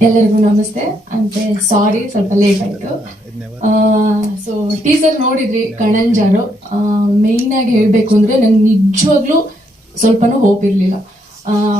ಎಲ್ಲರಿಗೂ ನಮಸ್ತೆ. ಅಂತೆ ಸಾರಿ ಸ್ವಲ್ಪ ಲೇಟ್ ಆಯ್ತು. ಸೊ ಟೀಸರ್ ನೋಡಿದ್ರಿ ಕಣಂಜಾರು. ಮೇಯ್ನ್ ಆಗಿ ಹೇಳ್ಬೇಕು ಅಂದ್ರೆ ನಂಗೆ ನಿಜವಾಗ್ಲೂ ಸ್ವಲ್ಪನೂ ಹೋಪ್ ಇರ್ಲಿಲ್ಲ.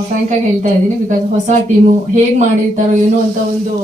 ಫ್ರಾಂಕ್ ಆಗಿ ಹೇಳ್ತಾ ಇದ್ದೀನಿ ಬಿಕಾಸ್ ಹೊಸ ಟೀಮು ಹೇಗ್ ಮಾಡಿರ್ತಾರೋ ಏನೋ ಅಂತ ಒಂದು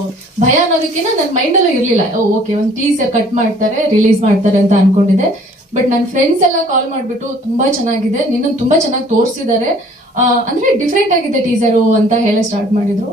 ಭಯ ಅನ್ನೋದಕ್ಕಿಂತ ನನ್ನ ಮೈಂಡಲ್ಲೂ ಇರಲಿಲ್ಲ. ಓಕೆ ಒಂದು ಟೀಸರ್ ಕಟ್ ಮಾಡ್ತಾರೆ ರಿಲೀಸ್ ಮಾಡ್ತಾರೆ ಅಂತ ಅನ್ಕೊಂಡಿದ್ದೆ. ಬಟ್ ನನ್ನ ಫ್ರೆಂಡ್ಸ್ ಎಲ್ಲ ಕಾಲ್ ಮಾಡ್ಬಿಟ್ಟು ತುಂಬಾ ಚೆನ್ನಾಗಿದೆ. ನಿನ್ನನ್ನು ತುಂಬಾ ಚೆನ್ನಾಗಿ ತೋರಿಸಿದ್ದಾರೆ. ಅಂದ್ರೆ ಡಿಫ್ರೆಂಟ್ ಆಗಿದೆ ಟೀಸರು ಅಂತ ಹೇಳಿ ಸ್ಟಾರ್ಟ್ ಮಾಡಿದ್ರು.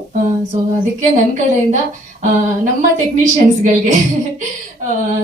ಸೊ ಅದಕ್ಕೆ ನನ್ನ ಕಡೆಯಿಂದ ನಮ್ಮ ಟೆಕ್ನಿಷಿಯನ್ಸ್ಗಳಿಗೆ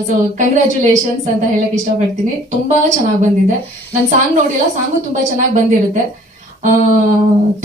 ಸೊ ಕಂಗ್ರ್ಯಾಚುಲೇಷನ್ಸ್ ಅಂತ ಹೇಳಕ್ ಇಷ್ಟಪಡ್ತೀನಿ. ತುಂಬಾ ಚೆನ್ನಾಗಿ ಬಂದಿದೆ. ನನ್ನ ಸಾಂಗ್ ನೋಡಿಲ್ಲ ಸಾಂಗು ತುಂಬಾ ಚೆನ್ನಾಗಿ ಬಂದಿರುತ್ತೆ.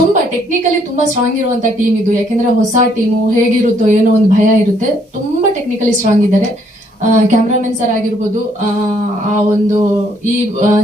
ತುಂಬಾ ಟೆಕ್ನಿಕಲಿ ತುಂಬಾ ಸ್ಟ್ರಾಂಗ್ ಇರುವಂತ ಟೀಮ್ ಇದು. ಯಾಕೆಂದ್ರೆ ಹೊಸ ಟೀಮು ಹೇಗಿರುತ್ತೋ ಏನೋ ಒಂದು ಭಯ ಇರುತ್ತೆ. ತುಂಬಾ ಟೆಕ್ನಿಕಲಿ ಸ್ಟ್ರಾಂಗ್ ಇದ್ದಾರೆ. ಕ್ಯಾಮ್ರಾಮನ್ ಸರ್ ಆಗಿರ್ಬೋದು ಆ, ಒಂದು ಈ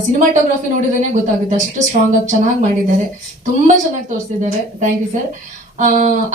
ಸಿನಿಮಾಟೋಗ್ರಫಿ ನೋಡಿದ್ರೆ ಗೊತ್ತಾಗುತ್ತೆ. ಅಷ್ಟು ಸ್ಟ್ರಾಂಗ್ ಆಗಿ ಚೆನ್ನಾಗಿ ಮಾಡಿದ್ದಾರೆ. ತುಂಬಾ ಚೆನ್ನಾಗಿ ತೋರಿಸಿದ್ದಾರೆ. ಥ್ಯಾಂಕ್ ಯು ಸರ್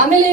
ಆಮೇಲೆ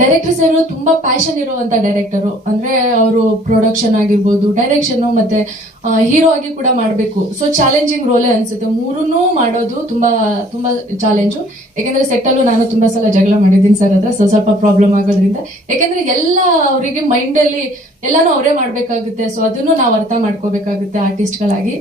ಡೈರೆಕ್ಟರ್ ಸರ್ ತುಂಬಾ ಪ್ಯಾಷನ್ ಇರುವಂತ ಡೈರೆಕ್ಟರು ಅಂದ್ರೆ ಅವರು ಪ್ರೊಡಕ್ಷನ್ ಆಗಿರ್ಬೋದು ಡೈರೆಕ್ಷನ್ ಮತ್ತೆ ಹೀರೋ ಆಗಿ ಕೂಡ ಮಾಡಬೇಕು. ಸೊ ಚಾಲೆಂಜಿಂಗ್ ರೋಲೇ ಅನ್ಸುತ್ತೆ. ಮೂರನ್ನೂ ಮಾಡೋದು ತುಂಬಾ ತುಂಬಾ ಚಾಲೆಂಜು ಯಾಕೆಂದ್ರೆ ಸೆಟ್ ಅಲ್ಲೂ ನಾನು ತುಂಬಾ ಸಲ ಜಗಳ ಮಾಡಿದ್ದೀನಿ ಸರ್ ಹತ್ರ ಸ್ವಲ್ಪ ಸ್ವಲ್ಪ ಪ್ರಾಬ್ಲಮ್ ಆಗೋದ್ರಿಂದ. ಯಾಕೆಂದ್ರೆ ಎಲ್ಲ ಅವರಿಗೆ ಮೈಂಡ್ ಅಲ್ಲಿ ಎಲ್ಲಾನು ಅವರೇ ಮಾಡ್ಬೇಕಾಗುತ್ತೆ ಸೊ ಅದನ್ನು ನಾವು ಅರ್ಥ ಮಾಡ್ಕೋಬೇಕಾಗುತ್ತೆ ಆರ್ಟಿಸ್ಟ್ಗಳಾಗಿ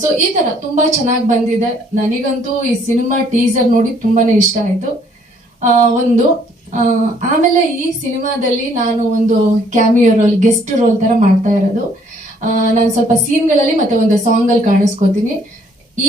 ಸೊ ಈ ತರ ತುಂಬಾ ಚೆನ್ನಾಗಿ ಬಂದಿದೆ. ನನಗಂತೂ ಈ ಸಿನಿಮಾ ಟೀಸರ್ ನೋಡಿ ತುಂಬಾನೇ ಇಷ್ಟ ಆಯ್ತು. ಒಂದು ಆಮೇಲೆ ಈ ಸಿನಿಮಾದಲ್ಲಿ ನಾನು ಒಂದು ಕ್ಯಾಮಿಯೋ ರೋಲ್, ಗೆಸ್ಟ್ ರೋಲ್ ತರ ಮಾಡ್ತಾ ಇರೋದು. ನಾನು ಸ್ವಲ್ಪ ಸೀನ್ಗಳಲ್ಲಿ ಮತ್ತೆ ಒಂದು ಸಾಂಗ್ ಅಲ್ಲಿ ಕಾಣಿಸ್ಕೋತೀನಿ.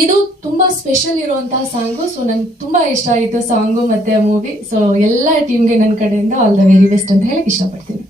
ಇದು ತುಂಬಾ ಸ್ಪೆಷಲ್ ಇರುವಂತಹ ಸಾಂಗು ಸೊ ನನ್ಗೆ ತುಂಬಾ ಇಷ್ಟ ಆಯಿತು ಸಾಂಗು ಮತ್ತೆ ಮೂವಿ ಸೊ ಎಲ್ಲ ಟೀಮ್ಗೆ ನನ್ನ ಕಡೆಯಿಂದ ಆಲ್ ದ ವೆರಿ ಬೆಸ್ಟ್ ಅಂತ ಹೇಳಿ ಇಷ್ಟಪಡ್ತೀನಿ.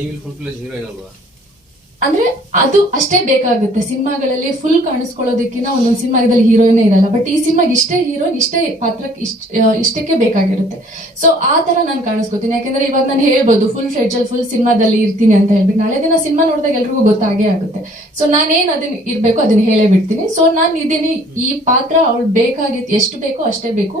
ಅಂದ್ರೆ ಅದು ಅಷ್ಟೇ ಬೇಕಾಗುತ್ತೆ. ಸಿನಿಮಾಗಳಲ್ಲಿ ಫುಲ್ ಕಾಣಿಸ್ಕೊಳ್ಳೋದಕ್ಕಿಂತ ಒಂದೊಂದು ಸಿನಿಮಾದಲ್ಲಿ ಹೀರೋಯಿನೇ ಇರಲ್ಲ. ಬಟ್ ಈ ಸಿನಿಮಾಗೆ ಇಷ್ಟೇ ಹೀರೋಯಿನ್ ಇಷ್ಟೇ ಪಾತ್ರಕ್ಕೆ ಇಷ್ಟ ಇಷ್ಟಕ್ಕೆ ಬೇಕಾಗಿರುತ್ತೆ. ಸೊ ಆ ತರ ನಾನು ಕಾಣಿಸ್ಕೊತೀನಿ. ಯಾಕಂದ್ರೆ ಇವಾಗ ನಾನು ಹೇಳ್ಬೋದು ಫುಲ್ ಶೆಡ್ಜಲ್ ಫುಲ್ ಸಿನಿಮಾದಲ್ಲಿ ಇರ್ತೀನಿ ಅಂತ ಹೇಳ್ಬಿಟ್ಟು. ನಾಳೆ ದಿನ ಸಿನಿಮಾ ನೋಡಿದಾಗ ಎಲ್ರಿಗೂ ಗೊತ್ತಾಗೇ ಆಗುತ್ತೆ. ಸೊ ನಾನೇನ್ ಅದನ್ನ ಇರ್ಬೇಕು ಅದನ್ನ ಹೇಳೇ ಬಿಡ್ತೀನಿ. ಸೊ ನಾನು ಇದ್ದೀನಿ ಈ ಪಾತ್ರ ಅವಳು ಬೇಕಾಗಿತ್ತು ಎಷ್ಟು ಬೇಕೋ ಅಷ್ಟೇ ಬೇಕು.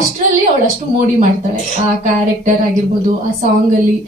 ಅಷ್ಟರಲ್ಲಿ ಅವಳು ಅಷ್ಟು ಮೋಡಿ ಮಾಡ್ತಾಳೆ. ಆ ಕ್ಯಾರೆಕ್ಟರ್ ಆಗಿರ್ಬೋದು, ಆ ಸಾಂಗ್ ಅಲ್ಲಿ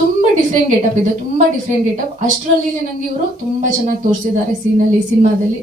ತುಂಬಾ ಡಿಫ್ರೆಂಟ್ ಗೆಟಪ್ ಇದೆ ತುಂಬಾ ಡಿಫ್ರೆಂಟ್ ಗೆಟಪ್ ಅಷ್ಟರಲ್ಲಿ ನನಗೆ ಇವರು ತುಂಬಾ ಚೆನ್ನಾಗಿ ತೋರಿಸಿದ್ದಾರೆ ಸೀನಲ್ಲಿ ಸಿನಿಮಾದಲ್ಲಿ.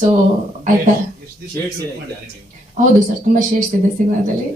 ಸೊ ಆಯ್ತಾ ಹೌದು ಸರ್ ತುಂಬಾ ಶೇಡ್ಸ್ ಇದೆ ಸಿನಿಮಾದಲ್ಲಿ.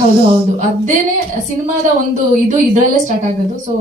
ಹೌದು ಹೌದು. ಅದೇನೆ ಸಿನಿಮಾದ ಒಂದು ಇದು ಇದರಲ್ಲೇ ಸ್ಟಾರ್ಟ್ ಆಗೋದು. ಸೊ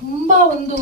ತುಂಬಾ ಒಂದು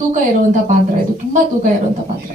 ತೂಕ ಇರುವಂತ ಪಾತ್ರ ಇದು. ತುಂಬಾ ತೂಕ ಇರುವಂತ ಪಾತ್ರ.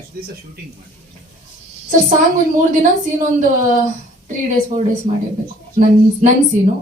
ಸರ್ ಸಾಂಗ್ ಒಂದು ಮೂರು ದಿನ ಸೀನ್ ಒಂದು ತ್ರೀ ಡೇಸ್ ಫೋರ್ ಡೇಸ್ ಮಾಡಿರ್ಬೇಕು. ನನ್ನ ನನ್ನ ಸೀನು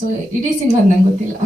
ಸೊ ಇಡೀ ಸಿನಿಮಾ ನಂಗೆ ಗೊತ್ತಿಲ್ಲ.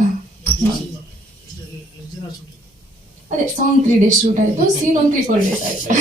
ಅದೇ ಸಾಂಗ್ ತ್ರೀ ಡೇಸ್ ಶೂಟ್ ಆಯ್ತು ಸೀನ್ ಒಂದು ತ್ರೀ ಫೋರ್ ಡೇಸ್ ಆಯ್ತು.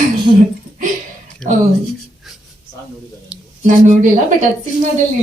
ನಾನು ನೋಡಿಲ್ಲ ಬಟ್ ಅದು ಸಿನಿಮಾದಲ್ಲಿ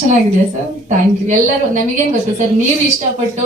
ಚೆನ್ನಾಗಿದೆ ಸರ್. ಥ್ಯಾಂಕ್ ಯು ಎಲ್ಲರೂ ನಮಗೇನ್ ಗೊತ್ತು ಸರ್ ನೀವು ಇಷ್ಟಪಟ್ಟು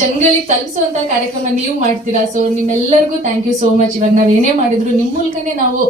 ಜನಗಳಿಗೆ ತಲುಪಿಸುವಂತ ಕಾರ್ಯಕ್ರಮ ನೀವು ಮಾಡ್ತೀರಾ? ಸೊ ನಿಮ್ಮೆಲ್ಲರಿಗೂ ಥ್ಯಾಂಕ್ ಯು ಸೋ ಮಚ್ ಇವಾಗ ನಾವು ಏನೇ ಮಾಡಿದ್ರು ನಿಮ್ಮ ಮೂಲಕನೇ ನಾವು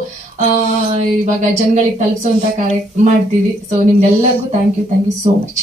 ಇವಾಗ ಜನಗಳಿಗೆ ತಲುಪಿಸುವಂತ ಕಾರ್ಯ ಮಾಡ್ತೀವಿ. ಸೊ ನಿಮ್ಗೆಲ್ಲರಿಗೂ thank you thank you so much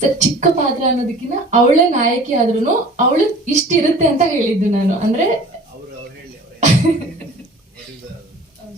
sir ಚಿಕ್ಕ ಪಾತ್ರ ಅನ್ನೋದಕ್ಕಿಂತ ಅವಳೇ ನಾಯಕಿ ಆದ್ರೂ ಅವಳು ಇಷ್ಟಿರುತ್ತೆ ಅಂತ ಹೇಳಿದ್ದು ನಾನು. ಅಂದ್ರೆ ಅವ್ರು ಅವ್ರು ಹೇಳಿ ಅವ್ರೆ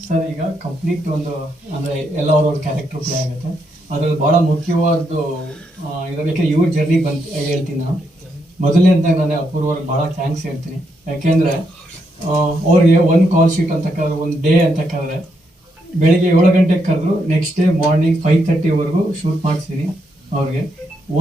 ಸರ್ ಈಗ ಕಂಪ್ಲೀಟ್ ಒಂದು ಅಂದ್ರೆ ಎಲ್ಲ ಅವ್ರವ್ರ ಕ್ಯಾರೆಕ್ಟರ್ ಪ್ಲೇ ಆಗುತ್ತೆ. ಅದ್ರಲ್ಲಿ ಬಹಳ ಮುಖ್ಯವಾದ್ದು ಇರೋದಕ್ಕೆ ಇವ್ರ ಜರ್ನಿ ಬಂತು ಹೇಳ್ತೀನಿ ನಾನು. ಮೊದಲನೇದಾಗಿ ನಾನು ಅಪೂರ್ವರ್ಗೆ ಭಾಳ ಥ್ಯಾಂಕ್ಸ್ ಹೇಳ್ತೀನಿ. ಯಾಕೆಂದರೆ ಅವ್ರಿಗೆ ಒಂದು ಕಾಲ್ ಶೀಟ್ ಅಂತ ಕರೆದ್ರೆ ಒಂದು ಡೇ ಅಂತ ಕರೆದ್ರೆ ಬೆಳಿಗ್ಗೆ ಏಳು ಗಂಟೆಗೆ ಕರೆದ್ರು ನೆಕ್ಸ್ಟ್ ಡೇ ಮಾರ್ನಿಂಗ್ ಫೈವ್ ತರ್ಟಿವರೆಗೂ ಶೂಟ್ ಮಾಡ್ತೀನಿ ಅವ್ರಿಗೆ.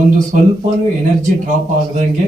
ಒಂದು ಸ್ವಲ್ಪನೂ ಎನರ್ಜಿ ಡ್ರಾಪ್ ಆಗದಂಗೆ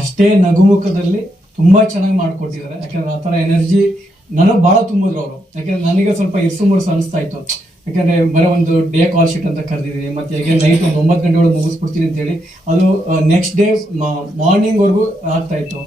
ಅಷ್ಟೇ ನಗುಮುಖದಲ್ಲಿ ತುಂಬ ಚೆನ್ನಾಗಿ ಮಾಡಿಕೊಟ್ಟಿದ್ದಾರೆ. ಯಾಕಂದ್ರೆ ಆ ಥರ ಎನರ್ಜಿ ನನಗೆ ಭಾಳ ತುಂಬಿದ್ರು ಅವರು. ಯಾಕಂದ್ರೆ ನನಗೆ ಸ್ವಲ್ಪ ಇರ್ಸು ಮುರ್ಸು ಅನಿಸ್ತಾ ಇತ್ತು. ಯಾಕಂದ್ರೆ ಬರೋ ಒಂದು ಡೇ ಕಾಲ್ ಶೀಟ್ ಅಂತ ಕರೆದಿದ್ದೀನಿ ಮತ್ತೆ ಹೇಗೆ ನೈಟ್ ಒಂದು ಒಂಬತ್ತು ಗಂಟೆ ಒಳಗೆ ಮುಗಿಸ್ಬಿಡ್ತೀನಿ ಅಂತೇಳಿ ಅದು ನೆಕ್ಸ್ಟ್ ಡೇ ಮಾರ್ನಿಂಗ್ವರೆಗೂ ಆಗ್ತಾ ಇತ್ತು.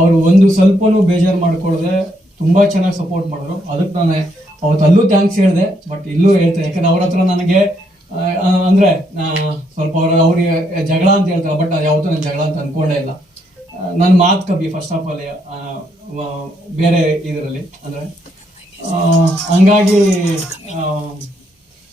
ಅವರು ಒಂದು ಸ್ವಲ್ಪನೂ ಬೇಜಾರು ಮಾಡ್ಕೊಳ್ಳದೆ ತುಂಬಾ ಚೆನ್ನಾಗಿ ಸಪೋರ್ಟ್ ಮಾಡಿದ್ರು. ಅದಕ್ಕೆ ನಾನು ಅವತ್ತು ಅಲ್ಲೂ ಥ್ಯಾಂಕ್ಸ್ ಹೇಳಿದೆ ಬಟ್ ಇಲ್ಲೂ ಹೇಳ್ತೇನೆ. ಯಾಕಂದ್ರೆ ಅವ್ರ ಹತ್ರ ನನಗೆ ಅಂದರೆ ಸ್ವಲ್ಪ ಅವ್ರ, ಅವ್ರಿಗೆ ಜಗಳ ಅಂತ ಹೇಳ್ತಾರೆ ಬಟ್ ಅದು ಯಾವತ್ತೂ ನಾನು ಜಗಳ ಅಂತ ಅನ್ಕೊಂಡೇ ಇಲ್ಲ. ನನ್ನ ಮಾತು ಕಬ್ಬಿ ಫಸ್ಟ್ ಆಫ್ ಆಲ್ ಬೇರೆ ಇದರಲ್ಲಿ, ಅಂದ್ರೆ ಹಂಗಾಗಿ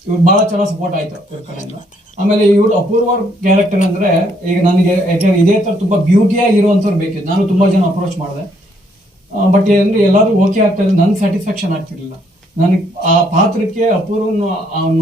ಇವ್ರು ಭಾಳ ಚೆನ್ನಾಗಿ ಸಪೋರ್ಟ್ ಆಯ್ತು ಇವ್ರ ಕಡೆಯಿಂದ. ಆಮೇಲೆ ಇವ್ರ ಅಪೂರ್ವ ಕ್ಯಾರೆಕ್ಟರ್ ಅಂದ್ರೆ, ಈಗ ನನಗೆ, ಯಾಕೆಂದ್ರೆ ಇದೇ ತರ ತುಂಬಾ ಬ್ಯೂಟಿಯಾಗಿ ಇರುವಂಥವ್ರು ಬೇಕಿತ್ತು. ನಾನು ತುಂಬಾ ಜನ ಅಪ್ರೋಚ್ ಮಾಡಿದೆ. ಬಟ್ ಏನಂದ್ರೆ ಎಲ್ಲರೂ ಓಕೆ ಆಗ್ತಾ ನನ್ನ ಸ್ಯಾಟಿಸ್ಫ್ಯಾಕ್ಷನ್ ಆಗ್ತಿರ್ಲಿಲ್ಲ. ನನಗೆ ಆ ಪಾತ್ರಕ್ಕೆ ಅಪೂರ್ವ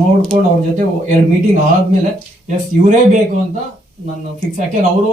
ನೋಡ್ಕೊಂಡು ಅವ್ರ ಜೊತೆ ಎರಡು ಮೀಟಿಂಗ್ ಆದ್ಮೇಲೆ ಎಸ್ ಇವರೇ ಬೇಕು ಅಂತ ನಾನು ಫಿಕ್ಸ್ ಯಾಕೆಂದ್ರೆ ಅವರು,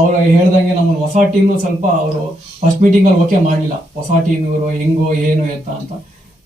ಅವ್ರು ಹೇಳ್ದಂಗೆ ನಮ್ಮ ಹೊಸ ಟೀಮ್ ಸ್ವಲ್ಪ ಅವರು ಫಸ್ಟ್ ಮೀಟಿಂಗಲ್ಲಿ ಓಕೆ ಮಾಡಲಿಲ್ಲ. ಹೊಸ ಟೀಮ್ ಇವರು, ಹೆಂಗೋ, ಏನು ಎತ್ತ ಅಂತ.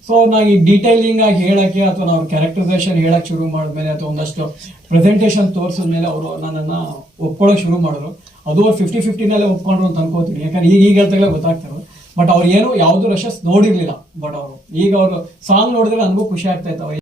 ಸೊ ನಾನು ಈ ಡೀಟೈಲಿಂಗ್ ಆಗಿ ಹೇಳಕ್ಕೆ ಅಥವಾ ನಾವು ಕ್ಯಾರೆಕ್ಟರೈಸೇಷನ್ ಹೇಳಕ್ಕೆ ಶುರು ಮಾಡಿದ್ಮೇಲೆ ಅಥವಾ ಒಂದಷ್ಟು ಪ್ರೆಸೆಂಟೇಷನ್ ತೋರಿಸಿದ ಮೇಲೆ ಅವರು ನನ್ನನ್ನು ಒಪ್ಕೊಳ್ಳೋಕೆ ಶುರು ಮಾಡಿದ್ರು. ಅದು ಫಿಫ್ಟಿ ಫಿಫ್ಟಿನಲ್ಲೇ ಒಪ್ಕೊಂಡ್ರು ಅಂತ ಅನ್ಕೋತೀನಿ. ಯಾಕಂದ್ರೆ ಈಗ ಈಗ ಹೇಳ್ತಾಗಲೇ ಗೊತ್ತಾಗ್ತಾರೆ ಬಟ್ ಅವ್ರು ಏನು ಯಾವುದು ರಶಸ್ ನೋಡಿರ್ಲಿಲ್ಲ. ಬಟ್ ಅವರು ಈಗ ಅವರು ಸಾಂಗ್ ನೋಡಿದ್ರೆ ನನಗೂ ಖುಷಿ ಆಗ್ತಾ ಇತ್ತು.